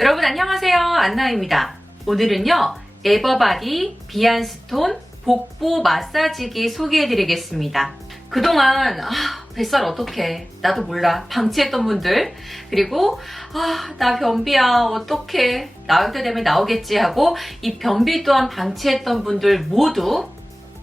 여러분 안녕하세요. 안나입니다. 오늘은요. 에버바디 비안스톤 복부 마사지기 소개해드리겠습니다. 그동안 아, 뱃살 어떡해 나도 몰라 방치했던 분들 그리고 아 나 변비야 어떡해 나올 때 되면 나오겠지 하고 이 변비 또한 방치했던 분들 모두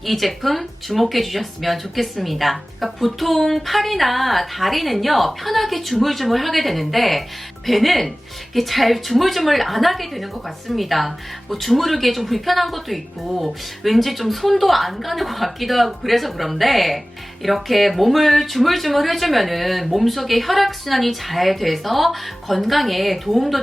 이 제품 주목해 주셨으면 좋겠습니다. 그러니까 보통 팔이나 다리는요 편하게 주물주물 하게 되는데 배는 잘 주물주물 안 하게 되는 것 같습니다. 뭐 주무르기에 좀 불편한 것도 있고 왠지 좀 손도 안 가는 것 같기도 하고 그래서 그런데 이렇게 몸을 주물주물 해주면은 몸속에 혈액순환이 잘 돼서 건강에 도움도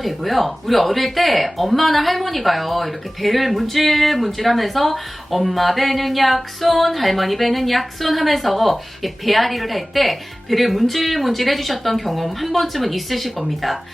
되고요. 우리 어릴 때 엄마나 할머니가요 이렇게 배를 문질문질 하면서 엄마 배는 약손 할머니 배는 약손 하면서 이렇게 배앓이를 할 때 배를 문질문질 해주셨던 경험 한 번쯤은 있으실 겁니다.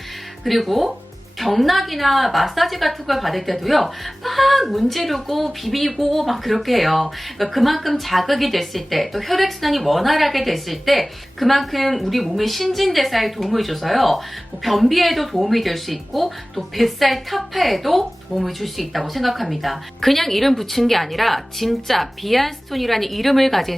그리고 경락이나 마사지 같은 걸 받을 때도요, 막 문지르고 비비고 막 그렇게 해요. 그러니까 그만큼 자극이 됐을 때, 또 혈액순환이 원활하게 됐을 때, 그만큼 우리 몸의 신진대사에 도움을 줘서요, 뭐 변비에도 도움이 될 수 있고, 또 뱃살 타파에도 도움을 줄 수 있다고 생각합니다. 그냥 이름 붙인 게 아니라, 진짜 비안스톤이라는 이름을 가진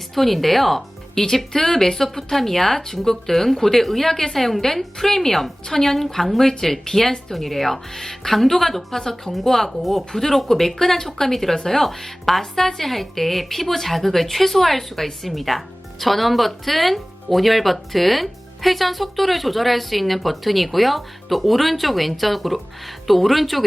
스톤인데요. 이집트, 메소포타미아, 중국 등 고대 의학에 사용된 프리미엄 천연 광물질 비안스톤이래요. 강도가 높아서 견고하고 부드럽고 매끈한 촉감이 들어서요. 마사지 할 때 피부 자극을 최소화할 수가 있습니다. 전원 버튼, 온열 버튼, 회전 속도를 조절할 수 있는 버튼이고요. 또 오른쪽 왼쪽으로 또 오른쪽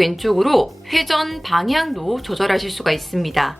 왼쪽으로 회전 방향도 조절하실 수가 있습니다.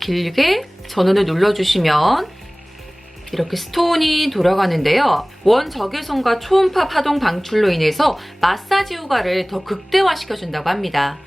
길게 전원을 눌러 주시면 이렇게 스톤이 돌아가는데요. 원적외선과 초음파 파동 방출로 인해서 마사지 효과를 더 극대화시켜준다고 합니다.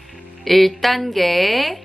1단계,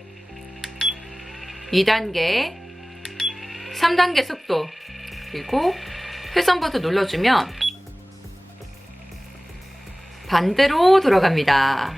2단계, 3단계 속도, 그리고 회선 버튼 눌러주면 반대로 돌아갑니다.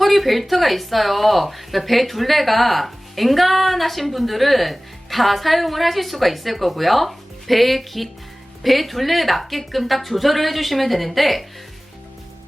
허리 벨트가 있어요. 그러니까 배 둘레가 앵간하신 분들은 다 사용을 하실 수가 있을 거고요. 배의 기, 배 둘레에 맞게끔 딱 조절을 해주시면 되는데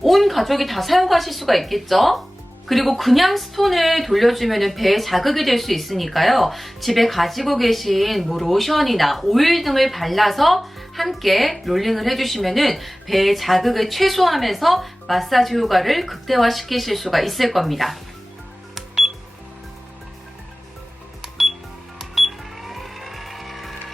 온 가족이 다 사용하실 수가 있겠죠? 그리고 그냥 스톤을 돌려주면 배에 자극이 될 수 있으니까요. 집에 가지고 계신 뭐 로션이나 오일 등을 발라서 함께 롤링을 해주시면 배의 자극을 최소화하면서 마사지 효과를 극대화시키실 수가 있을 겁니다.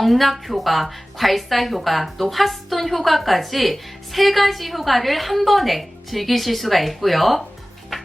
경락 효과, 괄사 효과, 또 화스톤 효과까지 세 가지 효과를 한 번에 즐기실 수가 있고요.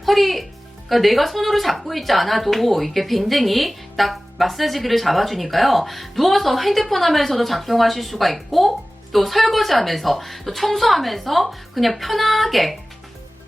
허리, 그러니까 내가 손으로 잡고 있지 않아도 이게 밴딩이 딱 마사지기를 잡아주니까요. 누워서 핸드폰 하면서도 작동하실 수가 있고, 또 설거지 하면서, 또 청소하면서 그냥 편하게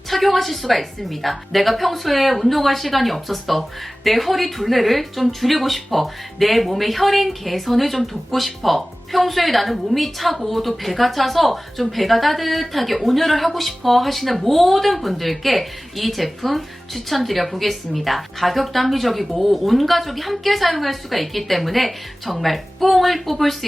착용하실 수가 있습니다. 내가 평소에 운동할 시간이 없었어. 내 허리 둘레를 좀 줄이고 싶어. 내 몸의 혈행 개선을 좀 돕고 싶어. 평소에 나는 몸이 차고 또 배가 차서 좀 배가 따뜻하게 온열을 하고 싶어 하시는 모든 분들께 이 제품 추천드려 보겠습니다. 가격도 합리적이고 온 가족이 함께 사용할 수가 있기 때문에 정말 뽕을 뽑을 수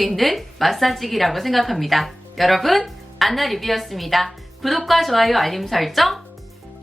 있는 마사지기라고 생각합니다. 여러분, 안나 리뷰였습니다. 구독과 좋아요, 알림 설정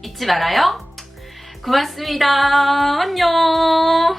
잊지 말아요. 고맙습니다. 안녕.